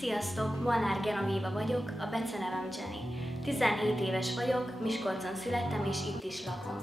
Sziasztok, Molnár Genovéva vagyok, a becenevem Jenny. 17 éves vagyok, Miskolcon születtem és itt is lakom.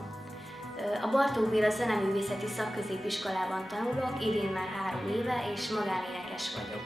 A Bartók Béla Zeneművészeti Szakközépiskolában tanulok, idén már három éve, és magánénekes vagyok.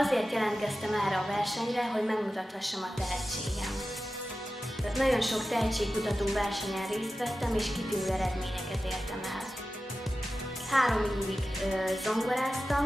Azért jelentkeztem erre a versenyre, hogy megmutathassam a tehetségem. Nagyon sok tehetségkutató versenyen részt vettem, és kitűnő eredményeket értem el. Három évig zongoráztam,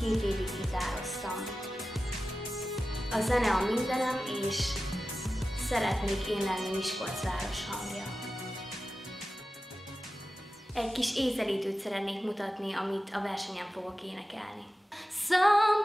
két évig gitároztam. A zene a mindenem, és szeretnék én lenni Miskolc város hangja. Egy kis ézelítőt szeretnék mutatni, amit a versenyen fogok énekelni. Some